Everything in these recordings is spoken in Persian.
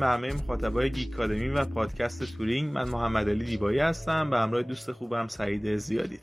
به همه مخاطبای گیک کادمی و پادکست تورینگ من محمد علی دیبایی هستم به همراه دوست خوبم سعید زیادید.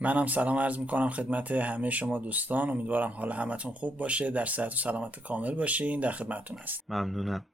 منم سلام عرض می‌کنم خدمت همه شما دوستان. امیدوارم حال همتون خوب باشه در صحت و سلامت کامل باشین. در خدمتتون هست ممنونم.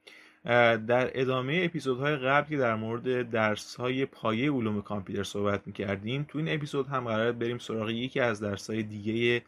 در ادامه اپیزودهای قبل که در مورد درسهای پایه علوم کامپیوتر صحبت می‌کردیم تو این اپیزود هم قرار بریم سراغ یکی از درسهای دیگه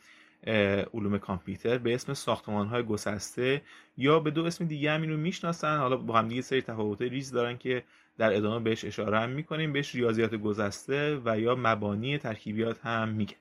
علوم کامپیوتر به اسم ساختمان های گسسته یا به دو اسم دیگه هم این رو می‌شناسن. حالا با هم دیگه سری تفاوت ریز دارن که در ادامه بهش اشاره هم می‌کنیم. بهش ریاضیات گذشته و یا مبانی ترکیبیات هم میگه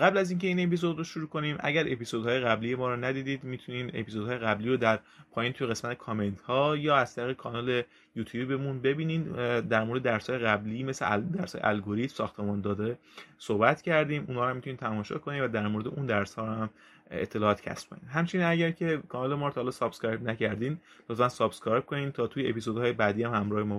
قبل از اینکه این اپیزود رو شروع کنیم اگر اپیزودهای قبلی ما رو ندیدید می‌تونین اپیزودهای قبلی رو در پایین توی قسمت کامنت ها یا از طریق کانال یوتیوبمون ببینین. در مورد درس های قبلی مثل درس الگوریتم ساختمان داده صحبت کردیم. اونا رو می‌تونید تماشا کنید و در مورد اون درس ها هم اطلاعات کسب کنید همچنین اگر که کانال ما رو حالا subscribe نکردین لطفا subscribe کنید تا توی اپیزودهای بعدی هم همراه ما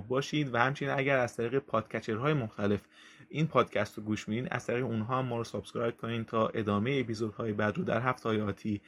باشید و همچنین اگر از طریق podcatcher های مختلف این پادکست رو گوش میدین از طریق اونها هم ما رو subscribe کنین تا ادامه اپیزودهای بعد رو در هفته های آتی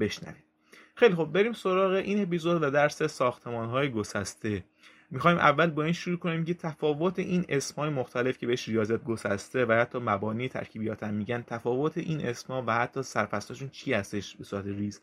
بشنوید خیلی خب بریم سراغ این اپیزود و درس ساختمان های گسسته. می‌خوایم اول با این شروع کنیم که تفاوت این اسمهای مختلف که بهش ریاضیات گسسته و حتی مبانی ترکیبیات هم میگن تفاوت این اسمها و حتی سرفصلاشون چی هستش به صورت ریز؟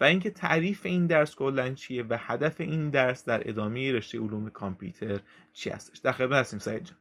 و اینکه تعریف این درس کلا چیه و هدف این درس در ادامه رشته علوم کامپیوتر چی هستش؟ در خدمت هستیم سعید جان.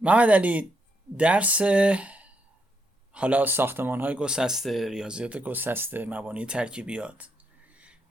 محمد علی درس حالا ساختمان های گسسته ریاضیات گسسته مبانی ترکیبیات.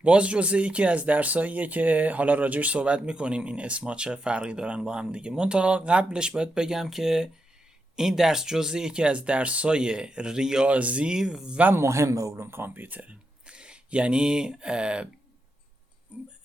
باز جزء ای که از درساییه که حالا راجبش صحبت می‌کنیم این اسما چه فرقی دارن با هم دیگه. منتها قبلش باید بگم که این درس جزء که از درسای ریاضی و مهم علوم کامپیوتر. یعنی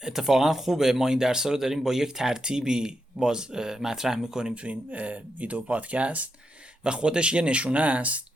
اتفاقا خوبه ما این درس رو داریم با یک ترتیبی باز مطرح می‌کنیم تو این ویدیو پادکست و خودش یه نشونه است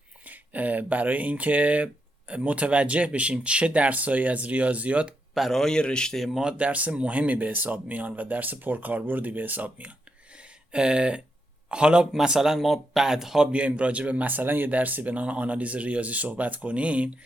برای اینکه متوجه بشیم چه درسایی از ریاضیات برای رشته ما درس مهمی به حساب میان و درس پرکاربردی به حساب میان. حالا مثلا ما بعدها بیایم راجع به مثلا یه درسی به نام آنالیز ریاضی صحبت کنیم.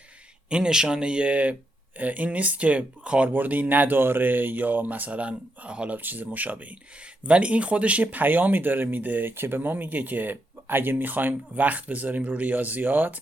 این نشانه این نیست که کاربردی نداره یا مثلا حالا چیز مشابهی. ولی این خودش یه پیامی داره میده که به ما میگه که اگه می‌خوایم وقت بذاریم رو ریاضیات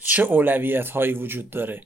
چه اولویت هایی وجود داره؟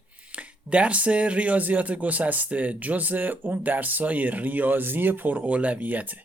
درس ریاضیات گسسته جز اون درسای ریاضی پر اولویته.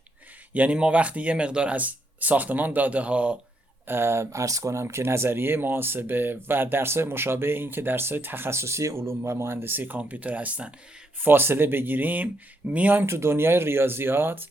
یعنی ما وقتی یه مقدار از ساختمان داده ها ارز کنم که نظریه محاسبه و درسای مشابه این که درسای تخصصی علوم و مهندسی کامپیوتر هستن. فاصله بگیریم میایم تو دنیای ریاضیات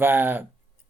و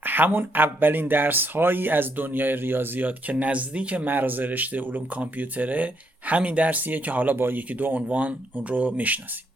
همون اولین درس هایی از دنیای ریاضیات که نزدیک مرز رشته علوم کامپیوتره همین درسیه که حالا با یکی دو عنوان اون رو می‌شناسیم.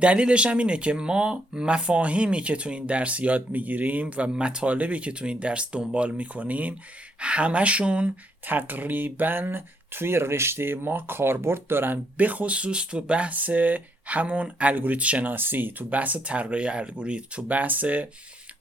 دلیلش هم اینه که ما مفاهیمی که تو این درس یاد می‌گیریم و مطالبی که تو این درس دنبال می‌کنیم همشون تقریبا توی رشته ما کاربرد دارن بخصوص تو بحث همون الگوریتم شناسی تو بحث طراحی الگوریتم تو بحث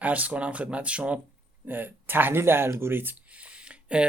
ارز کنم خدمت شما تحلیل الگوریتم.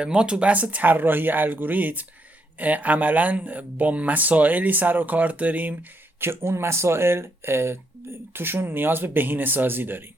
ما تو بحث طراحی الگوریتم عملا با مسائلی سر و کار داریم که اون مسائل توشون نیاز به بهینه سازی داریم.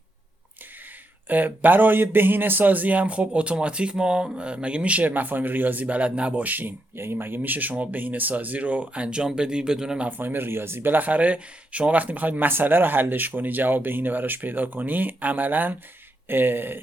برای بهینه سازی هم خب اتوماتیک ما مگه میشه مفاهیم ریاضی بلد نباشیم؟ یعنی مگه میشه شما بهینه سازی رو انجام بدی بدون مفاهیم ریاضی؟ بالاخره شما وقتی می‌خواید مسئله رو حلش کنی جواب بهینه براش پیدا کنی عملا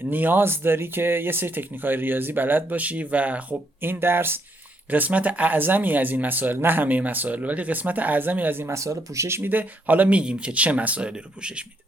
نیاز داری که یه سری تکنیک های ریاضی بلد باشی و خب این درس قسمت اعظمی از این مسائل نه همه مسائل ولی قسمت اعظمی از این مسائل پوشش میده. حالا میگیم که چه مسائلی رو پوشش میده.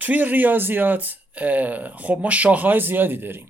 توی ریاضیات خب ما شاخهای زیادی داریم.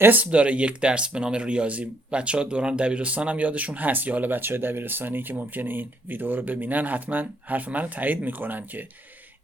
اسم داره یک درس به نام ریاضی. بچه ها دوران دبیرستان هم یادشون هست. یا حالا بچه های دبیرستانی که ممکنه این ویدیو رو ببینن حتما حرف من رو تایید می‌کنن که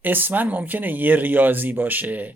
اسمن ممکنه یه ریاضی باشه.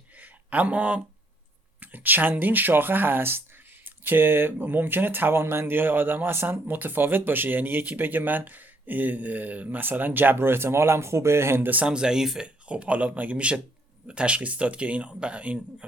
اما چندین شاخه هست که ممکنه توانمندی های آدم ها اصلا متفاوت باشه. یعنی یکی بگه من مثلا جبر و احتمالم خوبه هندسم ضعیفه. خب حالا مگه میشه تشخیص داد که این این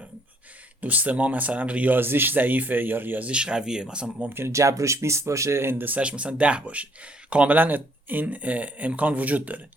دوست ما مثلا ریاضیش ضعیفه یا ریاضیش قویه؟ مثلا ممکنه جبرش 20 باشه هندسهش مثلا 10 باشه. کاملا این امکان وجود داره.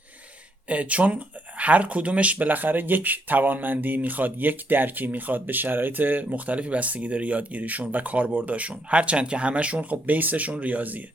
چون هر کدومش بالاخره یک توانمندی می‌خواد یک درکی می‌خواد به شرایط مختلفی بستگی داره یادگیریشون و کاربرداشون. هرچند که همشون خب بیسشون ریاضیه.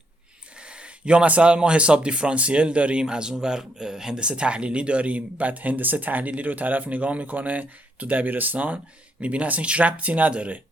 یا مثلا ما حساب دیفرانسیل داریم از اون ور هندسه تحلیلی داریم. بعد هندسه تحلیلی رو طرف نگاه می‌کنه تو دبیرستان می‌بینه اصلا هیچ ربطی نداره.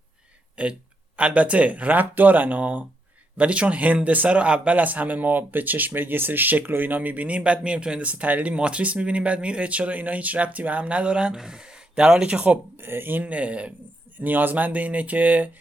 البته ربط دارن ها ولی چون هندسه رو اول از همه ما به چشم یه سری شکل و اینا می‌بینیم بعد میایم تو هندسه تحلیلی ماتریس می‌بینیم بعد می‌بینیم چرا اینا هیچ ربطی به هم ندارن؟ در حالی که خب این نیازمند اینه که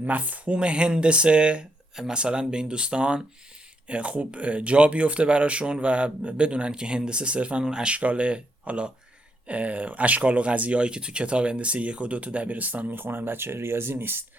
مفهوم هندسه مثلا به این دوستان خوب جا بیفته براشون و بدونن که هندسه صرفا اون اشکال حالا اشکال و قضیه هایی که تو کتاب هندسه یک و دو تو دبیرستان می‌خونن بچه ریاضی نیست.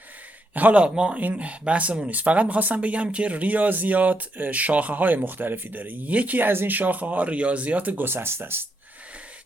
حالا ما این بحثمون نیست. فقط می‌خواستم بگم که ریاضیات شاخه های مختلفی داره. یکی از این شاخه ها ریاضیات گسسته است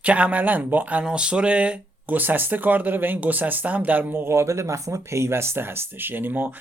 که عملا با عناصر گسسته کار داره و این گسسته هم در مقابل مفهوم پیوسته هستش. یعنی ما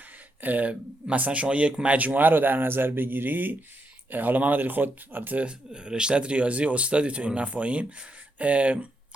مثلا شما یک مجموعه رو در نظر بگیری حالا محمد علی خود البته رشته ریاضی استادی تو این مفاهیم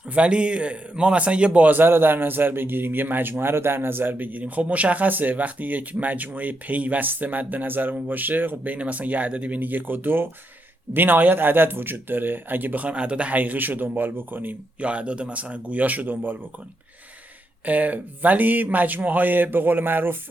ولی ما مثلا یه بازه رو در نظر بگیریم یه مجموعه رو در نظر بگیریم. خب مشخصه وقتی یک مجموعه پیوسته مد نظرمون باشه خب بین مثلا یه عددی بین یک و دو بی نهایت عدد وجود داره. اگه بخوایم عدد حقیقیش رو دنبال بکنیم یا عدد مثلا گویاش رو دنبال بکنیم. ولی مجموعه های به قول معروف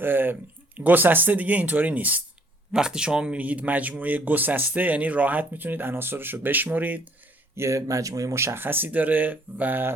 گسسته دیگه اینطوری نیست. وقتی شما میگید مجموعه گسسته یعنی راحت می‌تونید عناصرش رو بشمرید. یه مجموعه مشخصی داره و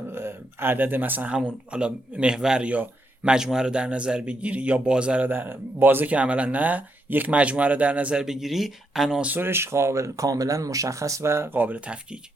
عدد مثلا همون حالا محور یا مجموعه رو در نظر بگیری یا بازه رو در بازه که عملا نه یک مجموعه رو در نظر بگیری عناصرش قابل... کاملا مشخص و قابل تفکیک.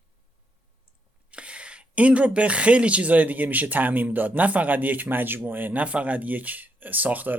این رو به خیلی چیزهای دیگه میشه تعمیم داد. نه فقط یک مجموعه نه فقط یک ساختار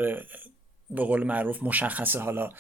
به قول معروف مشخصه حالا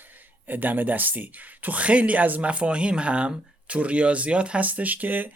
دم دستی. تو خیلی از مفاهیم هم تو ریاضیات هستش که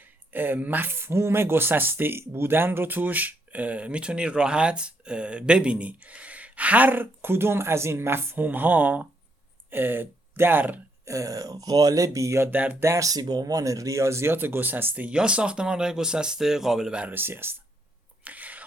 مفهوم گسسته بودن رو توش می‌تونی راحت ببینی. هر کدوم از این مفهوم ها در غالبی یا در درسی به عنوان ریاضیات گسسته یا ساختمان های گسسته قابل بررسی هستن.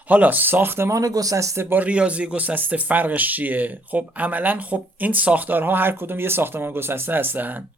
حالا ساختمان گسسته با ریاضی گسسته فرقش چیه؟ خب عملا خب این ساختارها هر کدوم یه ساختمان گسسته هستن.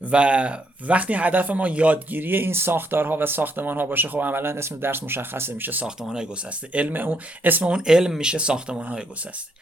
و وقتی هدف ما یادگیری این ساختارها و ساختمانها باشه خب عملا اسم درس مشخصه میشه ساختمان های گسسته. علم اون اسم اون علم میشه ساختمان های گسسته.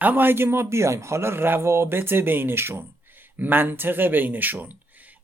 اما اگه ما بیایم حالا روابط بینشون منطق بینشون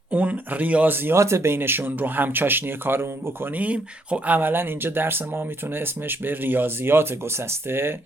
اون ریاضیات بینشون رو هم چاشنی کارمون بکنیم خب عملا اینجا درس ما می‌تونه اسمش به ریاضیات گسسته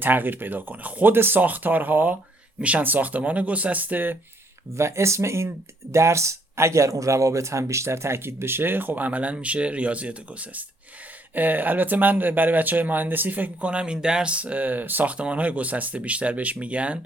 تغییر پیدا کنه. خود ساختارها میشن ساختمان گسسته. و اسم این درس اگر اون روابط هم بیشتر تاکید بشه خب عملا میشه ریاضیات گسسته البته من برای بچه های مهندسی فکر می‌کنم این درس ساختمان های گسسته بیشتر بهش میگن.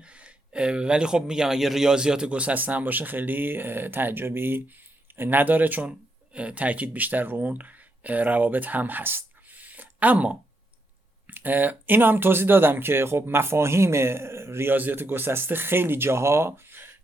ولی خب میگم اگه ریاضیات گسسته هم باشه خیلی تعجبی نداره چون تاکید بیشتر رو اون روابط هم هست. اما اینو هم توضیح دادم که خب مفاهیم ریاضیات گسسته خیلی جاها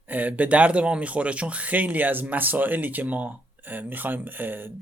به درد ما می‌خوره چون خیلی از مسائلی که ما می‌خوایم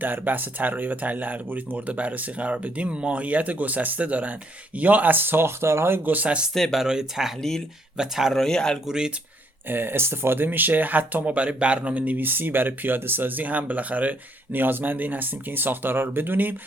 در بحث طراحی و تحلیل الگوریتم مورد بررسی قرار بدیم ماهیت گسسته دارن یا از ساختارهای گسسته برای تحلیل و طراحی الگوریتم استفاده میشه. حتی ما برای برنامه نویسی برای پیاده سازی هم بالاخره نیازمند این هستیم که این ساختارها رو بدونیم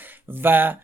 و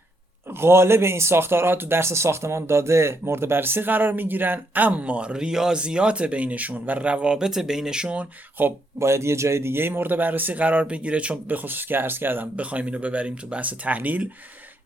غالب این ساختارها تو درس ساختمان داده مورد بررسی قرار می‌گیرن اما ریاضیات بینشون و روابط بینشون خب باید یه جای دیگه مورد بررسی قرار بگیره چون به خصوص که عرض کردم بخوایم اینو ببریم تو بحث تحلیل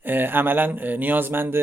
عملا نیازمند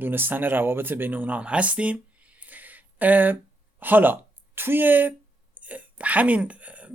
دونستن روابط بین اونها هم هستیم. حالا توی همین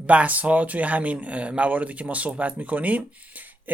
بحث ها توی همین مواردی که ما صحبت می‌کنیم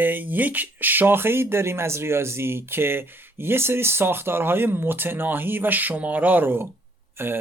یک شاخه ای داریم از ریاضی که یه سری ساختارهای متناهی و شمارا رو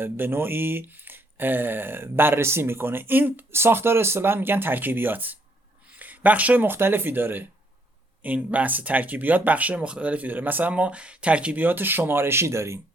به نوعی بررسی می‌کنه. این ساختار اصطلاحا میگن ترکیبیات. بخش مختلفی داره. این بحث ترکیبیات بخش مختلفی داره. مثلا ما ترکیبیات شمارشی داریم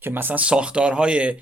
که مثلا ساختارهای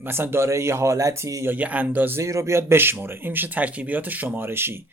مثلا داره یه حالتی یا یه اندازه رو بیاد بشموره. این میشه ترکیبیات شمارشی.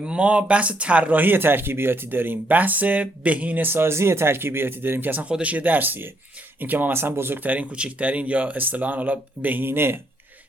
ما بحث طراحی ترکیبیاتی داریم بحث بهینه سازی ترکیبیاتی داریم که اصلا خودش یه درسیه. اینکه ما مثلا بزرگترین کوچکترین یا اصطلاحا حالا بهینه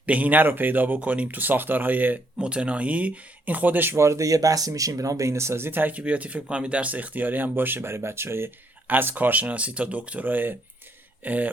بهینه رو پیدا بکنیم تو ساختارهای متناهی این خودش وارد یه بحثی میشیم به نام بهینه سازی ترکیبیاتی. فکر کنم درس اختیاری هم باشه برای بچهای از کارشناسی تا دکترای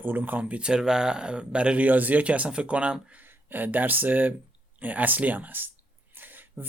علوم کامپیوتر و برای ریاضی که اصلا فکر کنم درس اصلی هم هست.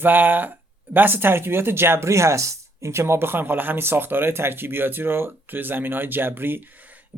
و بحث ترکیبیات جبری هست. اینکه ما بخوایم حالا همین ساختارهای ترکیبیاتی رو توی زمین های جبری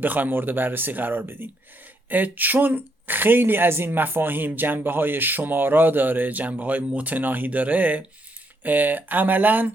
بخوایم مورد بررسی قرار بدیم. چون خیلی از این مفاهیم جنبه های شمارا داره جنبه های متناهی داره عملا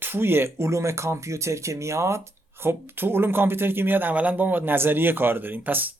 توی علوم کامپیوتر که میاد خب تو علوم کامپیوتر که میاد عملا با ما نظریه کار داریم. پس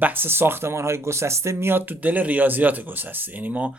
بحث ساختمان های گسسته میاد تو دل ریاضیات گسسته. یعنی ما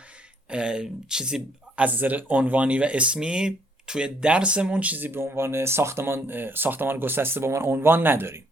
چیزی از نظر عنوانی و اسمی توی درسمون چیزی به عنوان ساختمان ساختمان گسسته به عنوان عنوان نداریم.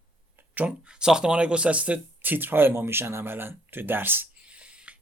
چون ساختمان های گسسته تیترهای ما میشن عملا توی درس.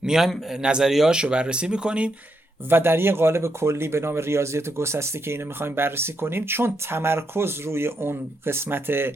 میایم نظریهاش رو بررسی می‌کنیم و در یه قالب کلی به نام ریاضیات گسسته که اینو می‌خوایم بررسی کنیم چون تمرکز روی اون قسمت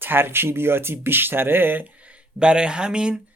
ترکیبیاتی بیشتره برای همین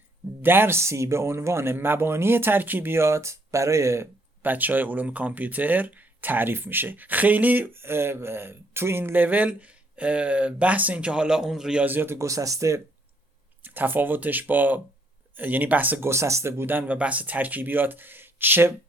درسی به عنوان مبانی ترکیبیات برای بچه های علوم کامپیوتر تعریف میشه. خیلی تو این لول بحث این که حالا اون ریاضیات گسسته تفاوتش با یعنی بحث گسسته بودن و بحث ترکیبیات چه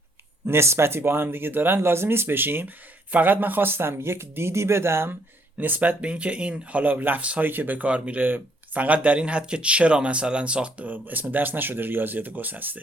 نسبتی با هم دیگه دارن لازم نیست بشیم. فقط من خواستم یک دیدی بدم نسبت به اینکه این حالا لفظ هایی که به کار میره فقط در این حد که چرا مثلا ساخت اسم درس نشده ریاضیات گسسته.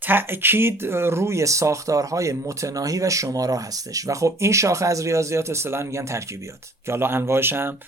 تأکید روی ساختارهای متناهی و شمارا هستش. و خب این شاخه از ریاضیات اصطلاحا میگن ترکیبیات که حالا انواعش هم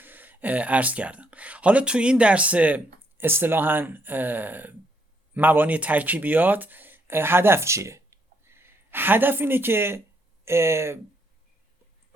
عرض کردم. حالا تو این درس اصطلاحا مبانی ترکیبیات هدف چیه؟ هدف اینه که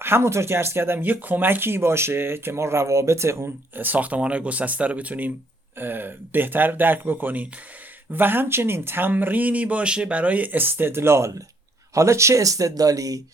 همونطور که ارز کردم یه کمکی باشه که ما روابط اون ساختمان های گسسته رو بتونیم بهتر درک بکنیم. و همچنین تمرینی باشه برای استدلال. حالا چه استدلالی؟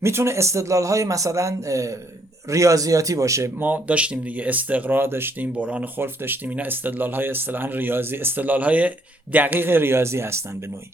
می‌تونه استدلال های مثلا ریاضیاتی باشه. ما داشتیم دیگه استقرا داشتیم بران خلف داشتیم اینا استدلال های اصطلاحا ریاضی استدلال های دقیق ریاضی هستن به نوعی.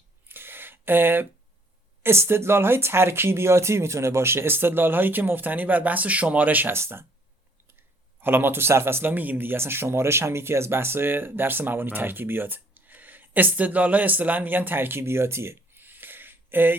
استدلال های ترکیبیاتی می‌تونه باشه. استدلال هایی که مبتنی بر بحث شمارش هستن. حالا ما تو سرفصلا میگیم دیگه اصلا شمارش هم یکی از بحث درس مبانی بله. ترکیبیات. استدلال های اصطلاحا میگن ترکیبیاتیه.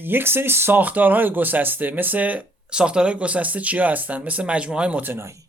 یک سری ساختارهای گسسته مثل ساختارهای گسسته چیا هستن؟ مثل مجموعه های متناهی.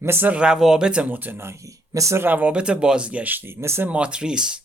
مثل روابط متناهی. مثل روابط بازگشتی. مثل ماتریس.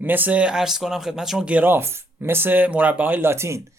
مثل ارز کنم خدمت شما گراف. مثل مربع های لاتین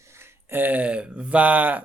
و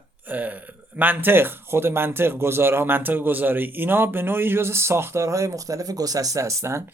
منطق خود منطق گزاره ها منطق گزاره اینا به نوعی جز ساختارهای مختلف گسسته هستند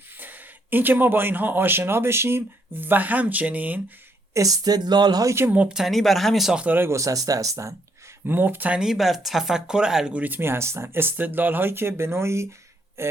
اینکه ما با اینها آشنا بشیم و همچنین استدلال هایی که مبتنی بر همین ساختارهای گسسته هستند مبتنی بر تفکر الگوریتمی هستند استدلال هایی که به نوعی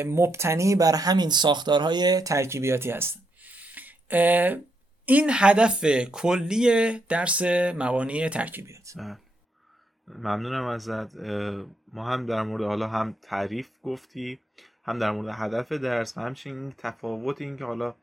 مبتنی بر همین ساختارهای ترکیبیاتی هستند این هدف کلی درس مبانی ترکیبیات. بله. ممنونم ازت. ما هم در مورد حالا هم تعریف گفتی هم در مورد هدف درس و همچنین تفاوت این که حالا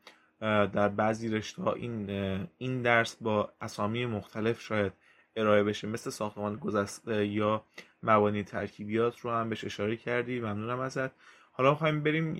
در بعضی رشته ها این این درس با اسامی مختلف شاید ارائه بشه مثل ساختمان گذشته یا مبانی ترکیبیات رو هم بهش اشاره کردی. ممنونم ازت. حالا می‌خوایم بریم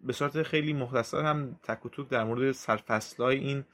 به صورت خیلی مختصر هم تک و توک در مورد سرفصلای این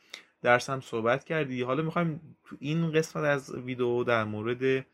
درس هم صحبت کردی. حالا می‌خوایم تو این قسمت از ویدیو در مورد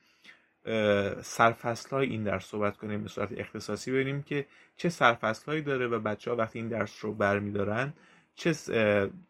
سرفصل های این درس صحبت کنیم به صورت اختصاصی ببینیم که چه سرفصل داره و بچه ها وقتی این درس رو برمیدارن چه,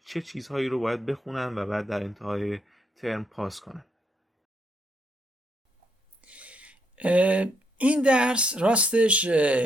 چه چیزهایی رو باید بخونن و بعد در انتهای ترم پاس کنن. این درس راستش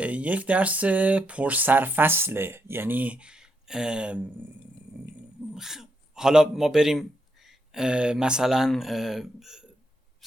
یک درس پرسرفصله. یعنی حالا ما بریم مثلا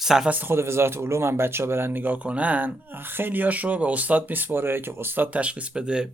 سرفست خود وزارت علوم هم بچه ها برن نگاه کنن خیلی رو به استاد میسپاره که استاد تشخیص بده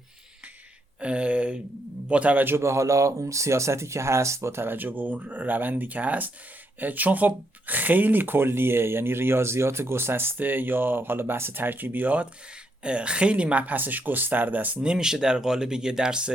با توجه به حالا اون سیاستی که هست با توجه به اون روندی که هست. چون خب خیلی کلیه یعنی ریاضیات گسسته یا حالا بحث ترکیبیات خیلی مبحثش گسترده است. نمیشه در قالب یه درس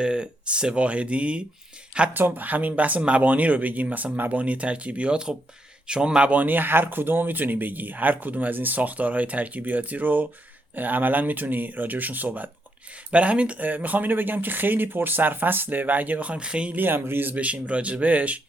سواهدی حتی همین بحث مبانی رو بگیم مثلا مبانی ترکیبیات خب شما مبانی هر کدوم رو می‌تونی بگی. هر کدوم از این ساختارهای ترکیبیاتی رو عملا می‌تونی راجبشون صحبت بکنی. برای همین می‌خوام اینو بگم که خیلی پر سرفصله و اگه بخوایم خیلی هم ریز بشیم راجبش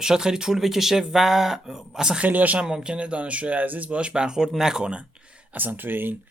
شاید خیلی طول بکشه و اصلا خیلی هاشم ممکنه دانشجوی عزیز باش برخورد نکنن اصلا توی این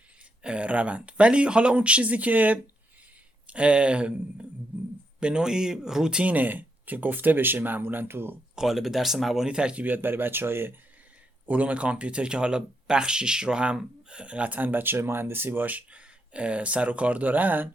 روند. ولی حالا اون چیزی که به نوعی روتینه که گفته بشه معمولا تو قالب درس مبانی ترکیبیات برای بچه های علوم کامپیوتر که حالا بخشیش رو هم قطعا بچه مهندسی باش سر و کار دارن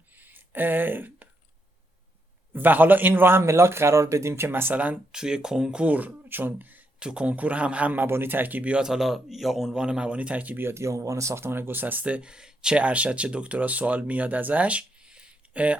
و حالا این رو هم ملاک قرار بدیم که مثلا توی کنکور چون تو کنکور هم هم مبانی ترکیبیات حالا یا عنوان مبانی ترکیبیات یا عنوان ساختمان گسسته چه ارشد چه دکترا سوال میاد ازش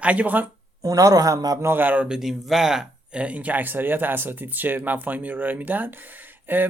اگه بخوایم اونا رو هم مبنا قرار بدیم و اینکه اکثریت اساتید چه مفاهیمی رو میدن.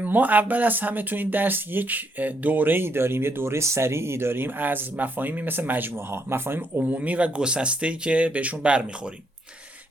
ما اول از همه تو این درس یک دوره ای داریم یه دوره سریعی داریم از مفاهیمی مثل مجموعه ها مفاهیم عمومی و گسسته ای که بهشون برمیخوریم.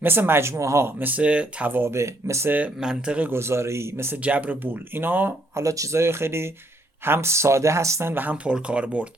مثل مجموعه ها مثل توابع مثل منطق گذاری مثل جبر بول. اینا حالا چیزای خیلی هم ساده هستن و هم پرکاربرد.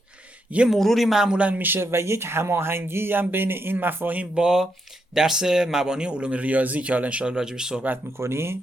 یه مروری معمولا میشه و یک هماهنگی هم بین این مفاهیم با درس مبانی علوم ریاضی که حالا انشاءالله راجبش صحبت می‌کنیم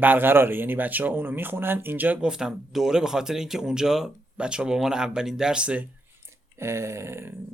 برقراره. یعنی بچه ها اونو می‌خونن. اینجا گفتم دوره به خاطر اینکه اونجا بچه ها به عنوان اولین درس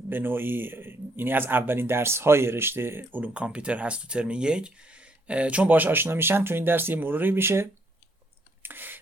به نوعی یعنی از اولین درس های رشته علوم کامپیوتر هست تو ترم یک چون باش آشنا میشن تو این درس یه مروری میشه.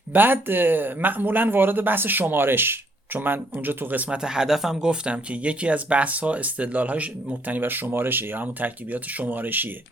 بعد معمولا وارد بحث شمارش چون من اونجا تو قسمت هدفم گفتم که یکی از بحث ها استدلال های مبتنی بر شمارشه یا همون ترکیبیات شمارشیه.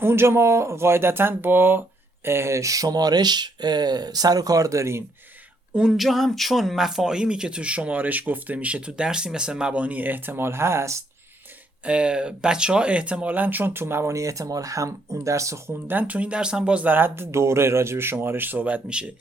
اونجا ما قاعدتا با شمارش سر و کار داریم. اونجا هم چون مفاهیمی که تو شمارش گفته میشه تو درسی مثل مبانی احتمال هست بچه ها احتمالا چون تو مبانی احتمال هم اون درس خوندن تو این درس هم باز در حد دوره راجع به شمارش صحبت میشه.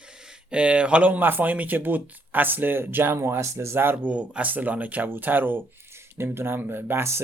حالا اون مفاهیمی که بود اصل جمع و اصل ضرب و اصل لانه کبوتر و نمی‌دونم بحث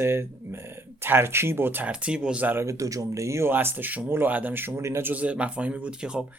ترکیب و ترتیب و ضرب دو جمله ای و اصل شمول و عدم شمول اینا جزء مفاهیمی بود که خب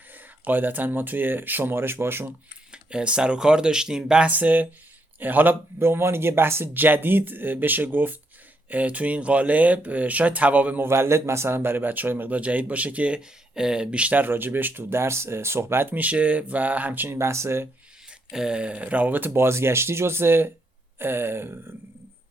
قاعدتا ما توی شمارش باشون سر و کار داشتیم. بحث حالا به عنوان یه بحث جدید بشه گفت تو این قالب شاید تواب مولد مثلا برای بچه های مقدار جدید باشه که بیشتر راجبش تو درس صحبت میشه و همچنین بحث روابط بازگشتی جزء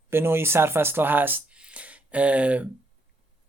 به نوعی سرفصلا هست.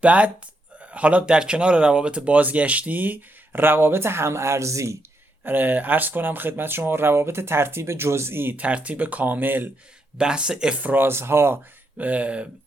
بعد حالا در کنار روابط بازگشتی روابط همارزی. ارز کنم خدمت شما روابط ترتیب جزئی ترتیب کامل بحث افرازها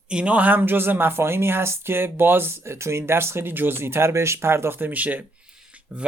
اینا هم جز مفاهیمی هست که باز تو این درس خیلی جزئی تر بهش پرداخته میشه و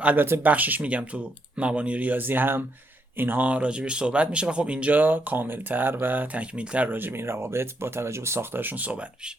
البته بخشش میگم تو مبانی ریاضی هم اینها راجبش صحبت میشه و خب اینجا کاملتر و تکمیلتر راجب این روابط با توجه به ساختارشون صحبت میشه.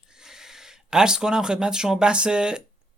ارز کنم خدمت شما بحث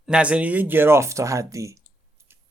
نظریه گراف تا حدی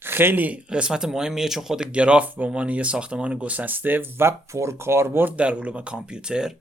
خیلی قسمت مهمیه چون خود گراف به عنوان یه ساختمان گسسته و پرکاربرد در علوم کامپیوتر.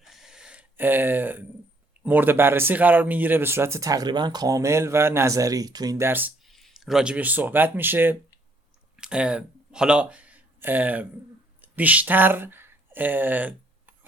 مورد بررسی قرار می‌گیره به صورت تقریبا کامل و نظری. تو این درس راجبش صحبت میشه. حالا بیشتر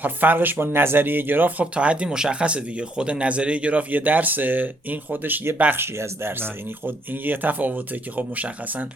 فرقش با نظریه گراف خب تا حدی مشخصه دیگه. خود نظریه گراف یه درسه این خودش یه بخشی از درسه. یعنی خود این یه تفاوته که خب مشخصا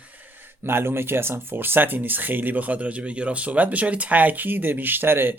معلومه که اصلا فرصتی نیست خیلی بخواد راجع به گراف صحبت بشه ولی تاکید بیشتر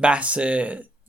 بحث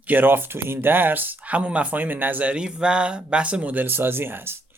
گراف تو این درس همون مفاهیم نظری و بحث مدل سازی هست.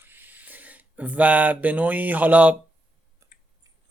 و به نوعی حالا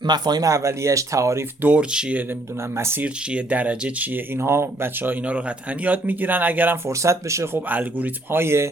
مفاهیم اولیش تعاریف دور چیه نمی‌دونم مسیر چیه درجه چیه اینها بچه ها اینا رو قطعا یاد می‌گیرن. اگرم فرصت بشه خب الگوریتم های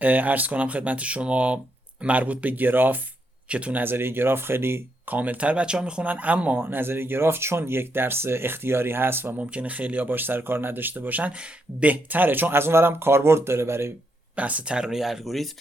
ارز کنم خدمت شما مربوط به گراف که تو نظریه گراف خیلی کاملتر بچه ها می‌خونن اما نظریه گراف چون یک درس اختیاری هست و ممکنه خیلی ها باش سر کار نداشته باشن بهتره. چون از اونورم کاربرد داره برای بحث طراحی الگوریتم.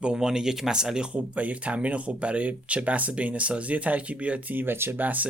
به عنوان یک مسئله خوب و یک تمرین خوب برای چه بحث بینسازی ترکیبیاتی و چه بحث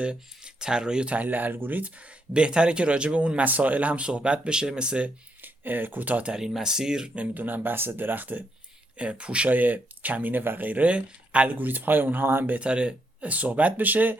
طراحی و تحلیل الگوریتم بهتره که راجع به اون مسائل هم صحبت بشه. مثل کوتاهترین مسیر نمی‌دونم بحث درخت پوشای کمینه و غیره. الگوریتم های اونها هم بهتر صحبت بشه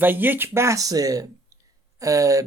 و یک بحث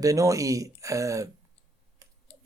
به نوعی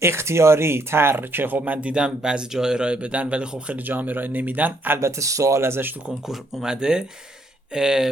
اختیاری تر که خب من دیدم بعضی جا ارائه بدن ولی خب خیلی جا ارائه نمیدن البته سوال ازش تو کنکور اومده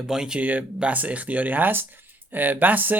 با اینکه بحث اختیاری هست. بحث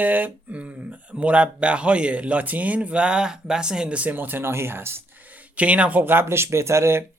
مربع های لاتین و بحث هندسه متناهی هست که اینم خب قبلش بهتره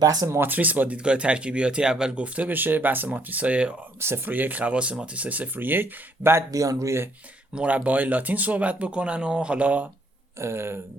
بحث ماتریس با دیدگاه ترکیبیاتی اول گفته بشه. بحث ماتریس های صفر و یک خواص ماتریس های و یک. بعد بیان روی مربع های لاتین صحبت بکنن و حالا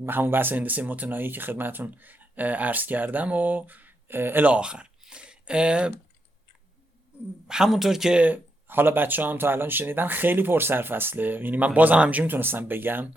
همون بحث هندسه متناهی که خدمتون عرض کردم و الی آخر. همونطور که حالا بچه هم تا الان شنیدن خیلی پر سرفصله یعنی من بازم همجی می‌تونستم بگم.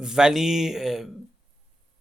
ولی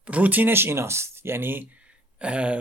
روتینش ایناست. یعنی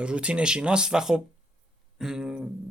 روتینش ایناست و خب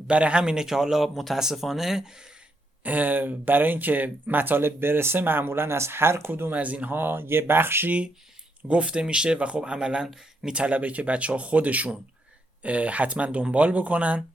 برای همینه که حالا متاسفانه برای اینکه مطالب برسه معمولا از هر کدوم از اینها یه بخشی گفته میشه و خب عملا میطلبه که بچه ها خودشون حتما دنبال بکنن.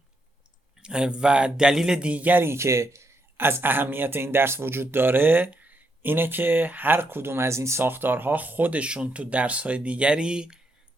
و دلیل دیگری که از اهمیت این درس وجود داره اینه که هر کدوم از این ساختارها خودشون تو درس های دیگری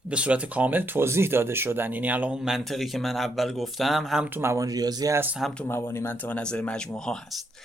به صورت کامل توضیح داده شدن. یعنی الان اون منطقی که من اول گفتم هم تو موان ریاضی هست هم تو موانی منطق و نظر مجموعه ها هست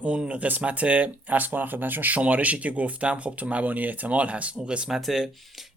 اون قسمت ارز کنم خدمتشون شمارشی که گفتم خب تو مبانی احتمال هست. اون قسمت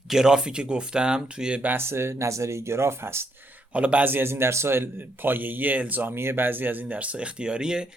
گرافی که گفتم توی بحث نظری گراف هست. حالا بعضی از این درس ها پایه‌ای الزامیه بعضی از این درس اختیاریه.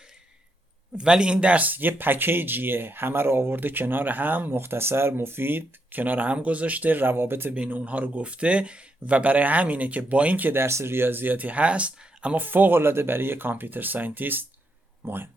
ولی این درس یه پکیجیه. همه رو آورده کنار هم مختصر مفید کنار هم گذاشته روابط بین اونها رو گفته و برای همینه که با اینکه درس ریاضیاتی هست اما فوق العاده برای یه computer scientist مهم.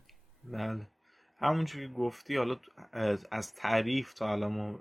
بله. همون که گفتی حالا از تعریف تا الان ما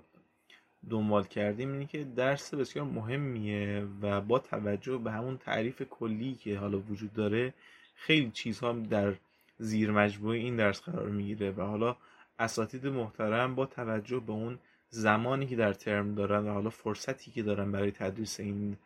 دنبال کردیم اینه که درس بسیار مهمیه و با توجه به همون تعریف کلی که حالا وجود داره خیلی چیزها در زیر این درس قرار می‌گیره و حالا اساتید محترم با توجه به اون زمانی که در ترم دارن و حالا فرصتی که دارن برای تدریس این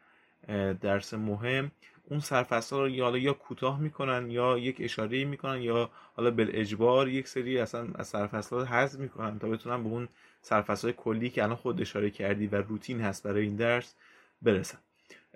درس مهم اون سرفصل رو یا یا کوتاه می‌کنن یا یک اشاره می‌کنن یا حالا بل اجبار یک سری اصلا از سرفصل رو حذف می‌کنن تا بتونن به اون سرفصل کلی که الان خود اشاره کردی و روتین هست برای این درس برسن.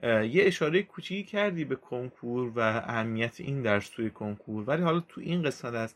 یه اشاره کوچیکی کردی به کنکور و اهمیت این درس توی کنکور. ولی حالا تو این قسمت از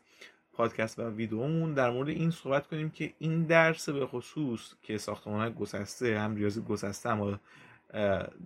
پادکست و ویدیومون در مورد این صحبت کنیم که این درس به خصوص که ساختمان گسسته هم ریاضی گسسته هم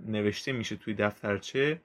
نوشته میشه توی دفترچه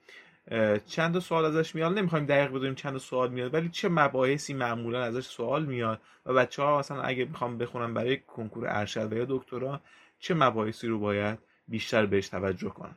چند سوال ازش میاد. نمی‌خوایم دقیق بدونیم چند سوال میاد ولی چه مباحثی معمولا ازش سوال میاد و بچه ها مثلا اگه می‌خوام بخونم برای کنکور ارشد و یا دکترا چه مباحثی رو باید بیشتر بهش توجه کنن؟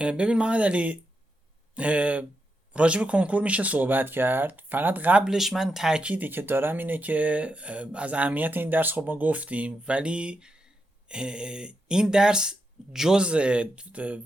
ببین محمد علی راجب کنکور میشه صحبت کرد. فقط قبلش من تأکیدی که دارم اینه که از اهمیت این درس خب ما گفتیم ولی این درس جز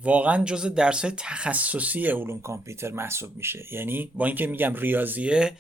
واقعا جز درس تخصصی علوم کامپیوتر محسوب میشه. یعنی با اینکه میگم ریاضیه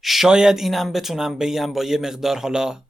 شاید اینم بتونم بگم با یه مقدار حالا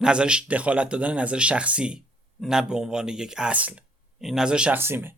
نظرش دخالت دادن نظر شخصی نه به عنوان یک اصل. این نظر شخصیمه.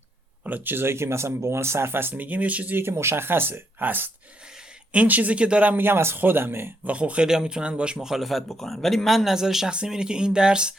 حالا چیزایی که مثلا به عنوان سرفصل میگیم یه چیزیه که مشخصه هست. این چیزی که دارم میگم از خودمه و خب خیلی ها می‌تونن باش مخالفت بکنن. ولی من نظر شخصی اینه که این درس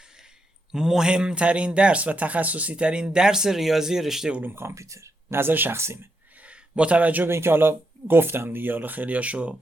مهمترین درس و تخصصی ترین درس ریاضی رشته علوم کامپیوتر. نظر شخصیمه. با توجه به اینکه حالا گفتم دیگه حالا خیلی هاشو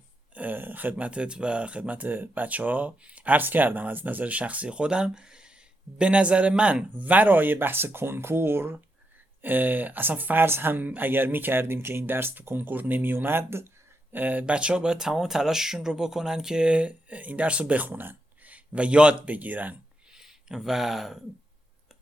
خدمتت و خدمت بچه ها عرض کردم از نظر شخصی خودم. به نظر من ورای بحث کنکور اصلا فرض هم اگر می کردیم که این درس تو کنکور نمی اومد بچه ها باید تمام تلاششون رو بکنن که این درس رو بخونن و یاد بگیرن و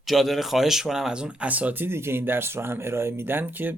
جا داره خواهش کنم از اون اساتیدی که این درس رو هم ارائه میدن که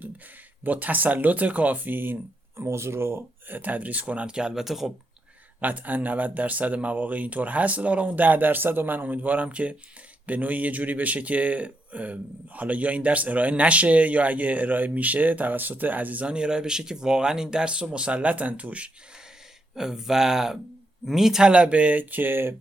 با تسلط کافی این موضوع رو تدریس کنند که البته خب قطعا 90 درصد مواقع اینطور هست. داره اون 10 درصد و من امیدوارم که به نوعی یه جوری بشه که حالا یا این درس ارائه نشه یا اگه ارائه میشه توسط عزیزانی ارائه بشه که واقعا این درس رو مسلطن توش و میطلبه که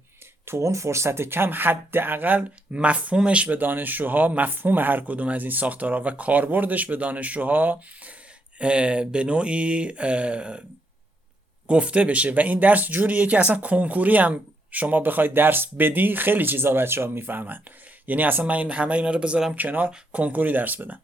تو اون فرصت کم حداقل مفهومش به دانشجوها مفهوم هر کدوم از این ساختارها و کاربردش به دانشجوها به نوعی گفته بشه و این درس جوریه که اصلا کنکوری هم شما بخوای درس بدی خیلی چیزا بچه ها می‌فهمن. یعنی اصلا من این همه اینا رو بذارم کنار کنکوری درس بدم.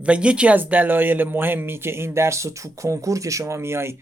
و یکی از دلایل مهمی که این درس رو تو کنکور که شما میای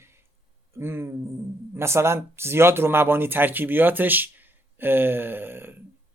مثلا زیاد رو مبانی ترکیبیاتش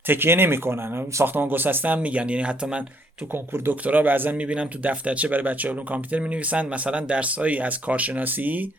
تکیه نمی‌کنن. ساختمان گسسته هم میگن. یعنی حتی من تو کنکور دکترا بعضا می‌بینم تو دفترچه برای بچه علوم کامپیوتر می‌نویسن. مثلا درسایی از کارشناسی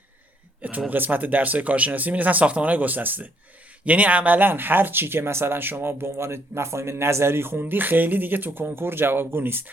تو. قسمت درس های کارشناسی می‌نویسن ساختمان های گسسته یعنی عملا هر چی که مثلا شما به عنوان مفاهیم نظری خوندی خیلی دیگه تو کنکور جوابگو نیست.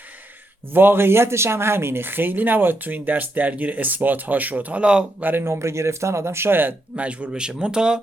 واقعیتش هم همینه. خیلی نباید تو این درس درگیر اثبات ها شد. حالا برای نمره گرفتن آدم شاید مجبور بشه. منتها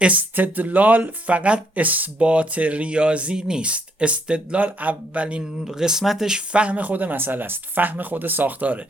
استدلال فقط اثبات ریاضی نیست. استدلال اولین قسمتش فهم خود مسئله است. فهم خود ساختاره.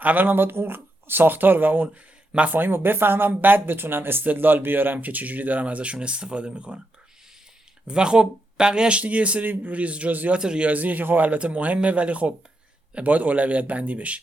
اول من باید اون ساختار و اون مفاهیم رو بفهمم بعد بتونم استدلال بیارم که چجوری دارم ازشون استفاده می‌کنم. و خب بقیهش دیگه یه سری ریز جزئیات ریاضیه که خب البته مهمه ولی خب باید اولویت بندی بشه.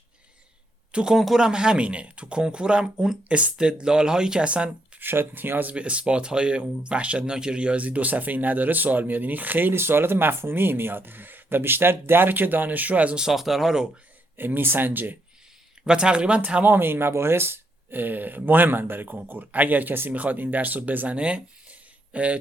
تو کنکورم همینه. تو کنکورم اون استدلال هایی که اصلا شاید نیاز به اثبات های اون وحشتناک ریاضی دو صفحه نداره سوال میاد. یعنی خیلی سوالات مفهومی میاد و بیشتر درک دانشجو از اون ساختارها رو میسنجه. و تقریبا تمام این مباحث مهمن برای کنکور. اگر کسی می‌خواد این درس رو بزنه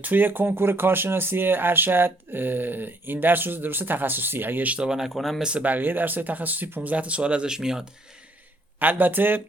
توی کنکور کارشناسی ارشد این درس رو درست تخصصی. اگه اشتباه نکنم مثل بقیه درس تخصصی 15 تا سوال ازش میاد. البته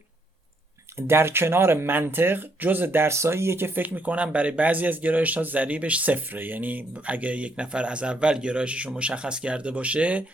در کنار منطق جز درساییه که فکر می‌کنم برای بعضی از گرایش ها ضریبش صفره. یعنی اگه یک نفر از اول گرایشش رو مشخص کرده باشه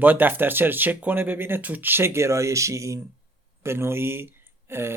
باید دفترچه چک کنه ببینه تو چه گرایشی این به نوعی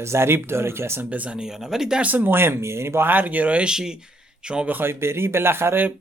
ضریب داره که اصلا بزنه یا نه. ولی درس مهمیه. یعنی با هر گرایشی شما بخوای بری بالاخره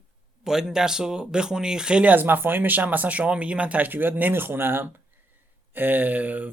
باید این درس رو بخونی. خیلی از مفاهیمش هم مثلا شما میگی من ترکیبات نمی‌خونم.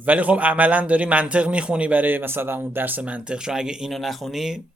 ولی خب عملا داری منطق می‌خونی برای مثلا اون درس منطق. چون اگه اینو نخونی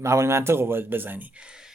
مبانی منطق رو باید بزنی.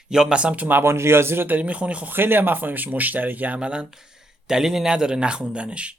یا مثلا تو مبانی ریاضی رو داری می‌خونی. خب خیلی از مفاهیمش مشترکه. عملا دلیلی نداره نخوندنش.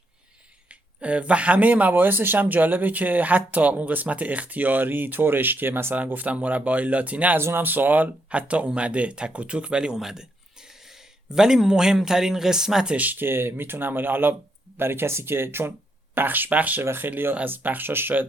و همه مباحثش هم جالبه که حتی اون قسمت اختیاری طورش که مثلا گفتم مربع لاتینه از اونم سوال حتی اومده تک و توک ولی اومده. ولی مهمترین قسمتش که می‌تونم حالا برای کسی که چون بخش بخشه و خیلی از بخشاش شاید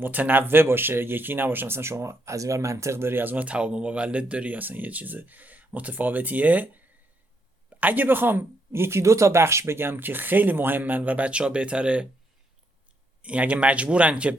متنوع باشه یکی نباشه مثلا شما از این منطق داری از اون تواب مولد داری اصلا یه چیز متفاوتیه. اگه بخوام یکی دو تا بخش بگم که خیلی مهمن و بچه ها بهتره اگه مجبورن که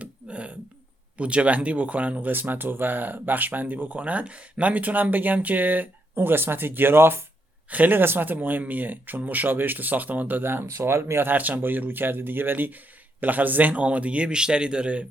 بودجه بندی بکنن اون قسمت رو و بخش بندی بکنن من می‌تونم بگم که اون قسمت گراف خیلی قسمت مهمیه چون مشابهش تو ساختمان دادم. سوال میاد هرچند با یه روی کرده دیگه ولی بالاخره ذهن آمادگی بیشتری داره.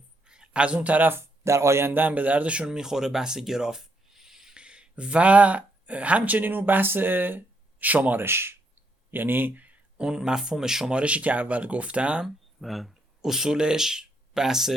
از اون طرف در آینده هم به دردشون می‌خوره بحث گراف. و همچنین اون بحث شمارش. یعنی اون مفهوم شمارشی که اول گفتم بله. اصولش بحث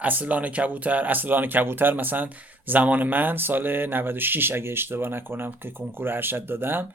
اصلان کبوتر. اصلان کبوتر مثلا زمان من سال 96 اگه اشتباه نکنم که کنکور ارشد دادم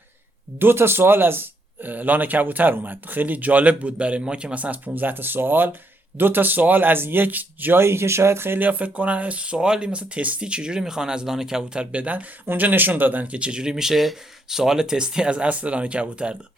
دو تا سوال از لان کبوتر اومد. خیلی جالب بود برای ما که مثلا از 15 تا سوال دو تا سوال از یک جایی که شاید خیلی ها فکر کنن سوالی مثلا تستی چجوری می‌خوان از لانه کبوتر بدن؟ اونجا نشون دادن که چجوری میشه سوال تستی از اصل لانه کبوتر داد.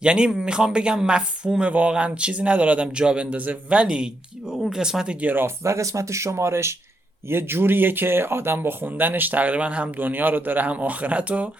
یعنی می‌خوام بگم مفهوم واقعا چیزی ندارادم جا بندازه ولی اون قسمت گراف و قسمت شمارش یه جوریه که آدم با خوندنش تقریبا هم دنیا رو داره هم آخرت رو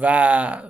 و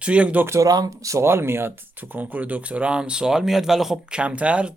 توی یک دکترا هم سوال میاد تو کنکور دکترا هم سوال میاد ولی خب کمتر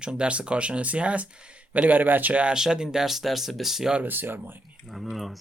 چون درس کارشناسی هست ولی برای بچه ارشد این درس درس بسیار بسیار مهمی ممنونم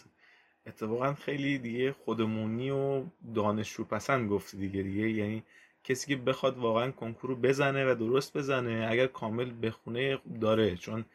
اتفاقا خیلی دیگه خودمونی و دانشجو پسند گفتی دیگه دیگه یعنی کسی که بخواد واقعا کنکور رو بزنه و درست بزنه اگر کامل بخونه داره چون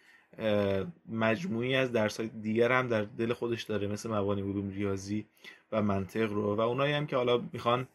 مجموعی از درس دیگر هم در دل خودش داره مثل مبانی علوم ریاضی و منطق رو. و اونایی هم که حالا می‌خوان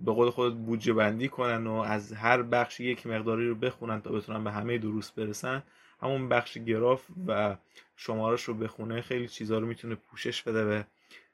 به قول خود بودجه بندی کنن و از هر بخش یک مقداری رو بخونن تا بتونن به همه دروس برسن همون بخش گراف و شمارش رو بخونه خیلی چیزها رو می‌تونه پوشش بده و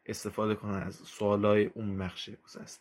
استفاده کنن از سوالای اون بخش است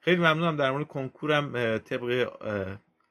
خیلی ممنونم. در مورد کنکورم طبق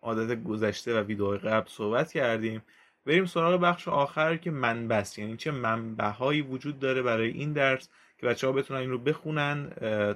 عادت گذشته و ویدئوهای قبل صحبت کردیم. بریم سراغ بخش آخر که منبع یعنی چه منبع وجود داره برای این درس که بچه ها بتونن این رو بخونن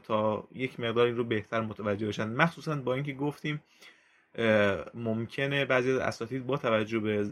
تا یک مقدار این رو بهتر متوجه بشن. مخصوصا با اینکه گفتیم ممکنه بعضی از اساتید با توجه به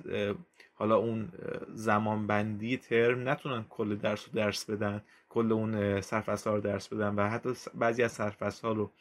حالا اون زمان بندی ترم نتونن کل درس رو درس بدن کل اون سرفصل رو درس بدن و حتی بعضی از سرفصل رو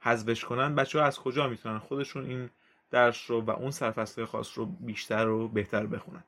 حذفش کنن. بچه ها از کجا می‌تونن خودشون این درس رو و اون سرفصل خاص رو بیشتر و بهتر بخونن.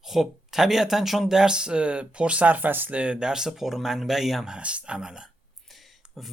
خب طبیعتا چون درس پر سرفصل درس پر منبعی هم هست عملا.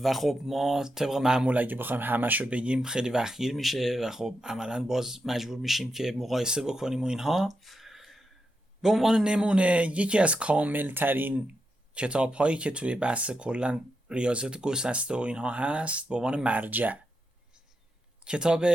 و خب ما طبق معمول اگه بخوایم همش رو بگیم خیلی وقتگیر میشه و خب عملا باز مجبور میشیم که مقایسه بکنیم و اینها. به عنوان نمونه یکی از کامل ترین کتاب هایی که توی بحث کلا ریاضت گسسته و اینها هست به عنوان مرجع. کتاب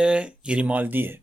گریمالدیه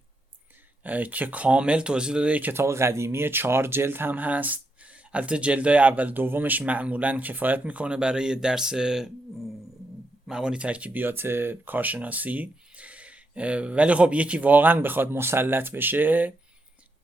که کامل توضیح داده کتاب قدیمی چهار جلد هم هست. البته جلدای اول دومش معمولا کفایت می‌کنه برای درس مبانی ترکیبیات کارشناسی. ولی خب یکی واقعا بخواد مسلط بشه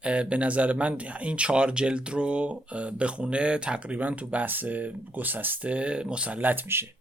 به نظر من این چهار جلد رو بخونه تقریبا تو بحث گسسته مسلط میشه.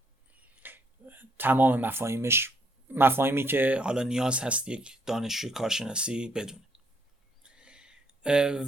تمام مفاهیمش مفاهیمی که حالا نیاز هست یک دانشجوی کارشناسی بدونه.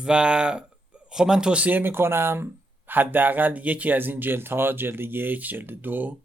و خب من توصیه می‌کنم حداقل یکی از این جلد ها جلد یک جلد دو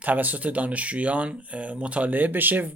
توسط دانشجویان مطالعه بشه.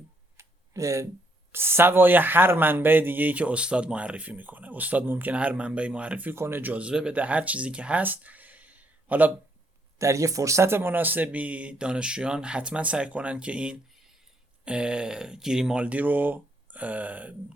سوای هر منبع دیگه ای که استاد معرفی می‌کنه. استاد ممکنه هر منبعی معرفی کنه جزوه بده هر چیزی که هست. حالا در یه فرصت مناسبی دانشجویان حتما سعی کنن که این گیریمالدی رو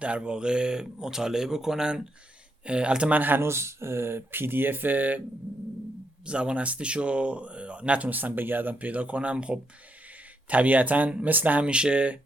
در واقع مطالعه بکنن. البته من هنوز پی دی اف زبان اصلیشو نتونستم بگردم پیدا کنم. خب طبیعتا مثل همیشه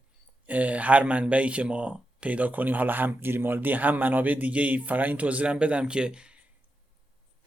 هر منبعی که ما پیدا کنیم حالا هم گریمالدی هم منابع دیگه ای فقط این توضیحم بدم که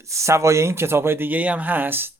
سوای این کتاب های دیگه هم هست.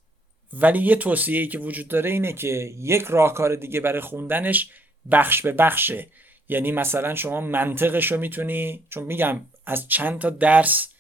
ولی یه توصیه ای که وجود داره اینه که یک راهکار دیگه برای خوندنش بخش به بخشه. یعنی مثلا شما منطقش رو می‌تونی چون میگم از چند تا درس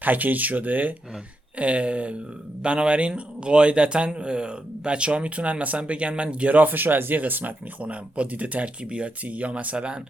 پکیج شده بنابراین قاعدتا بچه ها می‌تونن مثلا بگن من گرافش رو از یه قسمت می‌خونم با دید ترکیبیاتی یا مثلا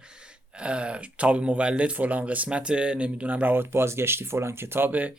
تاب مولد فلان قسمت نمی‌دونم روابط بازگشتی فلان کتابه.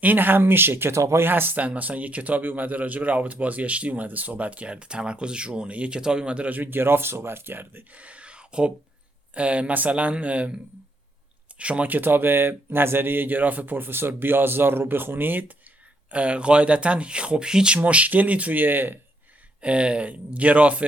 این هم میشه. کتاب هایی هستن. مثلا یه کتابی اومده راجع به روابط بازگشتی اومده صحبت کرده. تمرکزش رو اونه. یه کتابی اومده راجع به گراف صحبت کرده. خب مثلا شما کتاب نظریه گراف پروفسور بیازار رو بخونید قاعدتا خب هیچ مشکلی توی گراف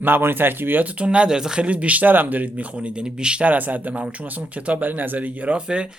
مبانی ترکیبیاتتون نداره. خیلی بیشتر هم دارید می‌خونید. یعنی بیشتر از حد معمول چون مثلا کتاب برای نظریه گرافه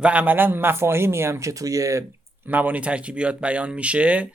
و عملا مفاهیمی هم که توی مبانی ترکیبیات بیان میشه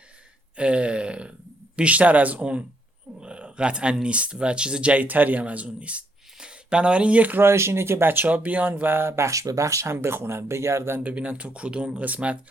بیشتر از اون قطعا نیست و چیز جدیدتری هم از اون نیست. بنابراین یک راهش اینه که بچه ها بیان و بخش به بخش هم بخونن بگردن ببینن تو کدوم قسمت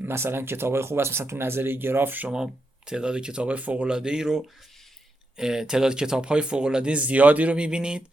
مثلا کتاب های خوب است مثلا تو نظریه گراف شما تعداد کتاب های ای رو تعداد کتاب های زیادی رو می‌بینید.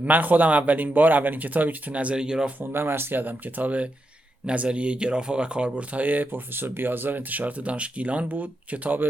من خودم اولین بار اولین کتابی که تو نظریه گراف خوندم عرض کردم کتاب نظریه گراف ها و کاربردهای پروفسور بیازار انتشارات دانشگیلان بود. کتاب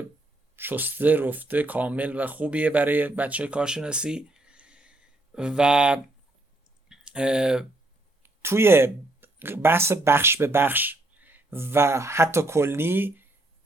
شسته رفته کامل و خوبیه برای بچه کارشناسی. و توی بحث بخش به بخش و حتی کلی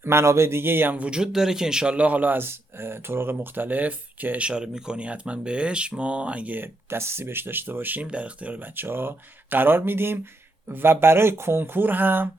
منابع دیگه هم وجود داره که انشالله حالا از طرق مختلف که اشاره می‌کنی حتما بهش ما اگه دستی بهش داشته باشیم در اختیار بچه ها قرار میدیم و برای کنکور هم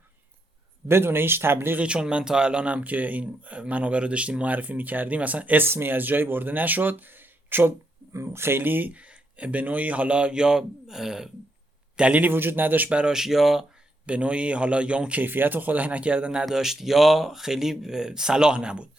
بدون هیچ تبلیغی چون من تا الانم که این منابع رو داشتیم معرفی می‌کردیم مثلا اسمی از جایی برده نشد. چون خیلی به نوعی حالا یا دلیلی وجود نداشت براش یا به نوعی حالا یا اون کیفیت رو خدای نکرده نداشت یا خیلی صلاح نبود.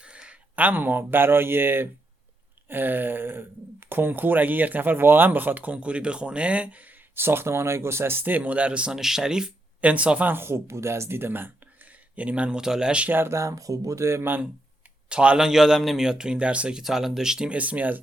اما برای کنکور اگه یک نفر واقعا بخواد کنکوری بخونه ساختمان های گسسته مدرسان شریف انصافا خوب بوده از دید من. یعنی من مطالعهش کردم خوب بوده. من تا الان یادم نمیاد تو این درسایی که تا الان داشتیم اسمی از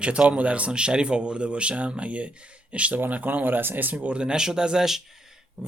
کتاب مدرسان شریف آورده باشم. اگه اشتباه نکنم آره اصلا اسمی برده نشد ازش.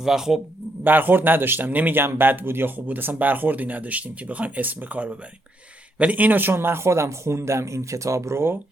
و خب برخورد نداشتم. نمیگم بد بود یا خوب بود اصلا برخوردی نداشتیم که بخوایم اسم به کار ببریم. ولی اینو چون من خودم خوندم این کتاب رو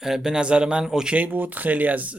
به نظر من OK بود. خیلی از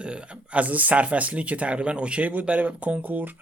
از سرفصلی که تقریبا OK بود برای کنکور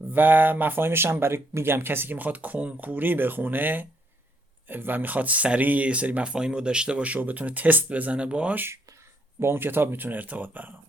و مفاهیمش هم برای میگم کسی که می‌خواد کنکوری بخونه و می‌خواد سریع سری مفاهیم رو داشته باشه و بتونه تست بزنه باش با اون کتاب می‌تونه ارتباط برقرار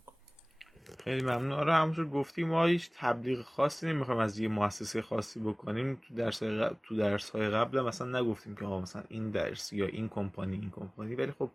خیلی ممنون. آره همونطور گفتیم ما هیچ تبلیغ خاصی نمی‌خوایم از یه مؤسسه خاصی بکنیم. تو درس تو درس های قبل مثلا نگفتیم که مثلا این درس یا این کمپانی این کمپانی. ولی خب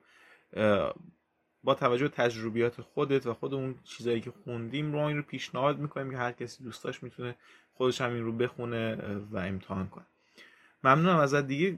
با توجه به تجربیات خودت و خود اون چیزایی که خوندیم رو این رو پیشنهاد می‌کنیم که هر کسی دوستاش می‌تونه خودش هم این رو بخونه و امتحان کنه. ممنونم ازت. دیگه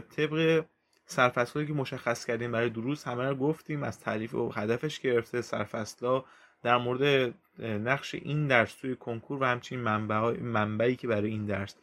طبق سرفصلی که مشخص کردیم برای دروس همه رو گفتیم. از تعریف و هدفش گرفته سرفصلا در مورد نقش این درس توی کنکور و همچنین منبعی که برای این درس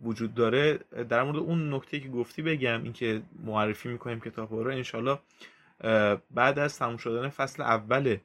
وجود داره در مورد اون نکته که گفتی بگم اینکه معرفی می‌کنیم کتاب رو انشالله بعد از تموم شدن فصل اول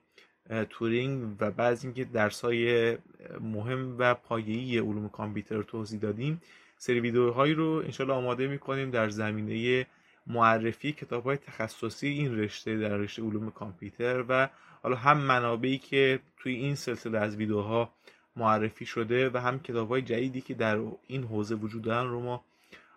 تورینگ و بعد اینکه درس های مهم و پایه‌ای علوم کامپیوتر توضیح دادیم سری ویدیوهایی رو انشالله آماده می‌کنیم در زمینه معرفی کتاب های تخصصی این رشته در رشته علوم کامپیوتر و حالا هم منابعی که توی این سلسله از ویدیوها معرفی شده و هم کتاب های جدیدی که در این حوزه وجود دارن رو ما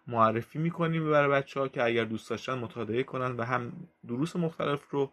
معرفی می‌کنیم برای بچه ها که اگر دوست داشتن مطالعه کنن و هم دروس مختلف رو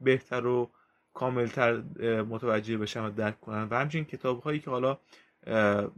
بهتر و کاملتر متوجه بشن و درک کنن. و همچنین کتاب هایی که حالا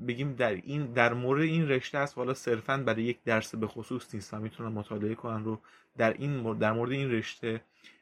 بگیم در این در مورد این رشته است حالا صرفا برای یک درس به خصوص نیست و می‌تونن مطالعه کنن رو در این در مورد این رشته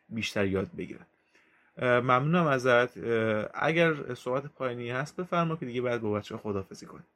بیشتر یاد بگیرن. ممنونم ازت. اگر صحبت پایانی هست بفرما که دیگه بعد با بچه خدافزی کنیم.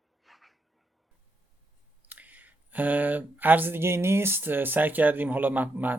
عرض دیگه نیست. سعی کردیم حالا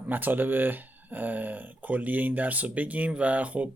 مطالب کلی این درس رو بگیم و خب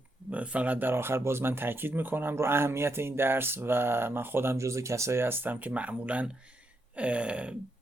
فقط در آخر باز من تاکید می‌کنم رو اهمیت این درس و من خودم جز کسایی هستم که معمولا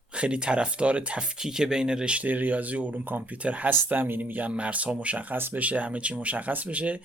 خیلی طرفدار تفکیک بین رشته ریاضی و علوم کامپیوتر هستم. یعنی میگم مرزها مشخص بشه همه چی مشخص بشه.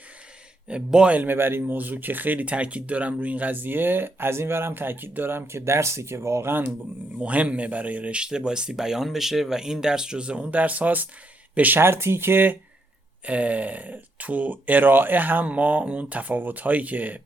با علم بر این موضوع که خیلی تاکید دارم روی این قضیه از این ورم تاکید دارم که درسی که واقعا مهمه برای رشته بایستی بیان بشه و این درس جزء اون درس هاست. به شرطی که تو ارائه هم ما اون تفاوت هایی که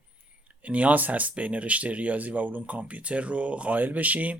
نیاز هست بین رشته ریاضی و علوم کامپیوتر رو قائل بشیم.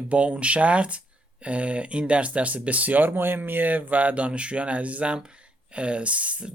با اون شرط این درس درس بسیار مهمیه و دانشجویان عزیزم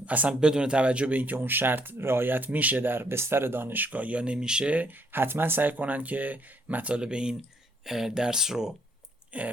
اصلا بدون توجه به اینکه اون شرط رعایت میشه در بستر دانشگاه یا نمیشه حتما سعی کنن که مطالب این درس رو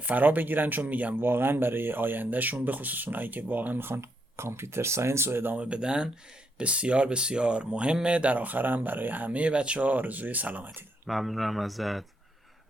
فرا بگیرن چون میگم واقعا برای آیندهشون به خصوص اونایی که واقعا می‌خوان کامپیوتر ساینس رو ادامه بدن بسیار بسیار مهمه. در آخرم برای همه بچه ها آرزوی سلامتی دارم. ممنونم ازت.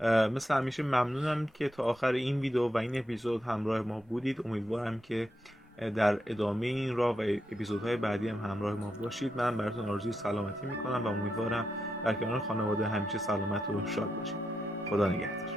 مثل همیشه ممنونم که تا آخر این ویدیو و این اپیزود همراه ما بودید. امیدوارم که در ادامه این راه و اپیزودهای بعدی هم همراه ما باشید. من براتون آرزوی سلامتی می‌کنم و امیدوارم در کنار خانواده همیشه سلامت و شاد باشید. خدا نگهدار.